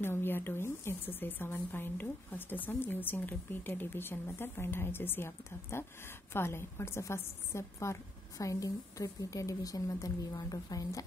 Now we are doing exercise 7.2 first sum using repeated division method find HCF of the following. What's the first step for finding repeated division method? We want to find the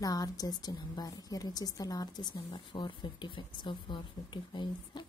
largest number. Here which is the largest number 455. So 455 is the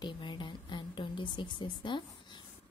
dividend and 26 is the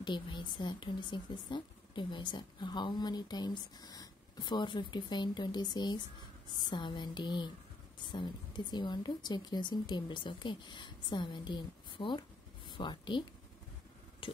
divisor. 26 is the divisor. Now how many times 455 and 26? 17. 7 this you want to check using tables? Okay. 17 4 42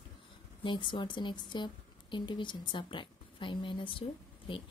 next what's the next step? In division subtract. 5 minus 2 3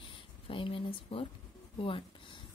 5 minus 4 1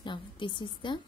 now this is the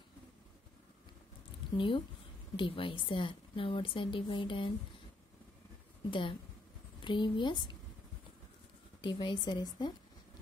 new divisor. Now what's the dividend the previous divisor is the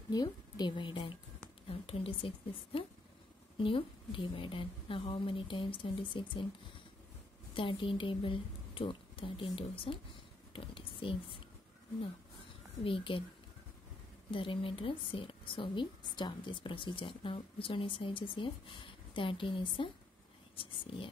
new dividend. Now 26 is the new dividend now how many times 26 in 13 table 2 13 2 is 26 now we get the remainder 0 so we stop this procedure. Now which one is HCF 13 is a HCF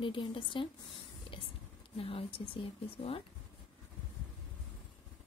did you understand? Yes. Now HCF is what?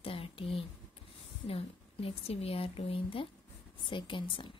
13 now next we are doing the second sum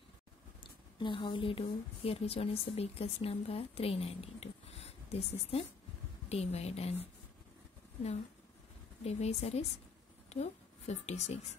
now how will you do? Here which one is the biggest number? 392 this is the dividend now divisor is 256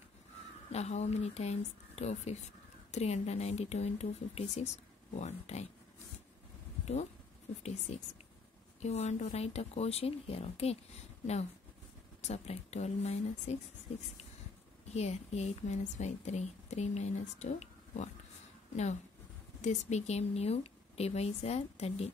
now how many times 392 and 256 one time. 256 you want to write a quotient here okay? Now subtract 12 minus 6 6 here 8 minus 5 3 3 minus 2 1 now this became new divisor the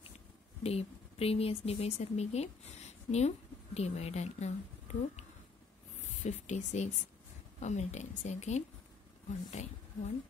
previous divisor became new dividend now 256 how many times again? One time 1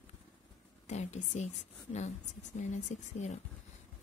36 now 6 minus 6 0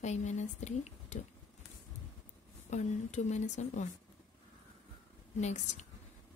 5 minus 3 2 1 2 minus 1 1 next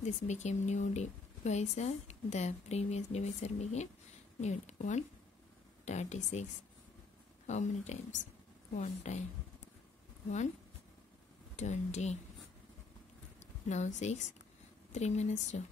this became new divisor. The previous divisor became new 1 36 how many times? One time. 1 20 now 6 3 minus 2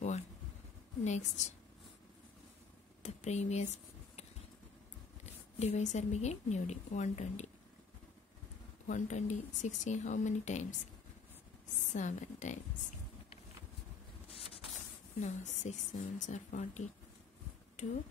1 next. The previous divisor became new div 120 120 16 how many times? 7 times. Now 6 sevens are 42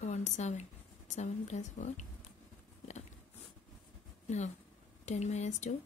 1 7 7 plus 4 now 10 minus 2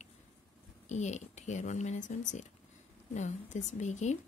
8 here 1 minus 1 0 now this became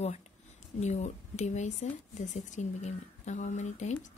what? New divisor. The 16 became now how many times?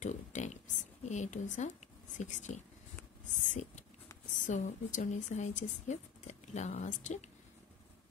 2 times. 8 is a 16 C. so which one is HCF the last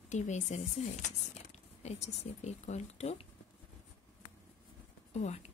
divisor is a HCF HCF equal to 1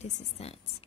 this is answer